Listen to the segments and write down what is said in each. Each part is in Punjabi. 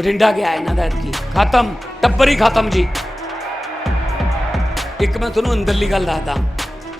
ਬਠਿੰਡਾ ਗਿਆ ਇਹਨਾਂ ਦਾ ਐਤਕੀ। ਖਤਮ, ਟੱਬਰ ਹੀ ਖਤਮ ਜੀ। ਇੱਕ ਮੈਂ ਤੁਹਾਨੂੰ ਅੰਦਰਲੀ ਗੱਲ ਦੱਸਦਾ,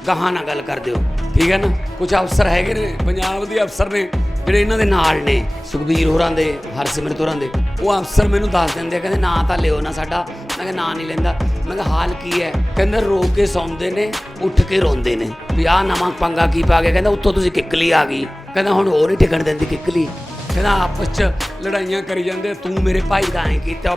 ਗਾਹਾਂ ਨਾਲ ਗੱਲ ਕਰ ਦਿਓ। ਠੀਕ ਹੈ ਨਾ? ਕੁਝ ਅਫਸਰ ਹੈਗੇ ਨੇ, ਪੰਜਾਬ ਦੇ ਅਫਸਰ ਨੇ, ਜਿਹੜੇ ਇਹਨਾਂ ਦੇ ਨਾਲ ਨੇ, ਸੁਖਬੀਰ ਹੋਰਾਂ ਦੇ, ਹਰਸਿਮਰਤ ਹੋਰਾਂ ਦੇ। ਉਹ ਅਫਸਰ ਮੈਨੂੰ ਦੱਸ ਦਿੰਦੇ ਆ, ਕਹਿੰਦੇ ਨਾਂ ਤਾਂ ਲਿਓ ਨਾ ਸਾਡਾ। ਮੈਂ ਕਿਹਾ ਨਾਂ ਨਹੀਂ ਲੈਂਦਾ। ਮੈਂ ਕਿਹਾ ਹਾਲ ਕੀ ਹੈ? ਕਹਿੰਦਾ ਰੋ ਕੇ ਸੌਂਦੇ ਨੇ, ਉੱਠ ਕੇ ਰੋਂਦੇ ਨੇ। ਵੀ ਆਹ ਨਵਾਂ ਪੰਗਾ ਕੀ ਪਾ ਗਿਆ? ਕਹਿੰਦਾ ਉੱਥੋਂ ਤੁਸੀਂ ਕਿੱਕਲੀ ਆ ਗਈ। ਕਹਿੰਦਾ ਹੁਣ ਹੋਰ ਹੀ ਟਿਕਣ ਦਿੰਦੀ ਕਿੱਕਲੀ ਕਹਿੰਦਾ ਆਪਸ ਚ ਲੜਾਈਆਂ ਕਰੀ ਜਾਂਦੇ, ਤੂੰ ਮੇਰੇ ਭਾਈ ਦਾ ਐਂ ਕੀਤਾ, ਉਹ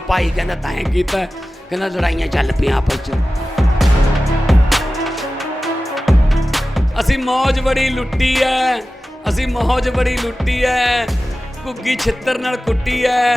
ਭਾਈ ਕਹਿੰਦਾ ਤਾਂ ਐਂ ਕੀਤਾ, ਕਹਿੰਦਾ ਲੜਾਈਆਂ ਚੱਲ ਪਈਆਂ ਆਪਸ ਚ। ਅਸੀਂ ਮੌਜ ਬੜੀ ਲੁੱਟੀ ਐ, ਅਸੀਂ ਮੌਜ ਬੜੀ ਲੁੱਟੀ ਐ, ਘੁੱਗੀ ਛਿੱਤਰ ਨਾਲ ਕੁੱਟੀ ਐ,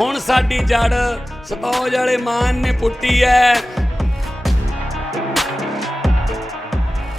ਹੁਣ ਸਾਡੀ ਜੜ ਸਤੌਜ ਵਾਲੇ ਮਾਨ ਨੇ ਪੁੱਟੀ ਐ।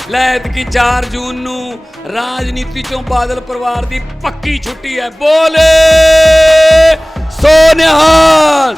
ਲੈਤ ਕੀ 4 ਜੂਨ ਨੂੰ ਰਾਜਨੀਤੀ ਚੋਂ ਬਾਦਲ ਪਰਿਵਾਰ ਦੀ ਪੱਕੀ ਛੁੱਟੀ ਐ, ਬੋਲੇ! ਸੋਨਿਹਾਲ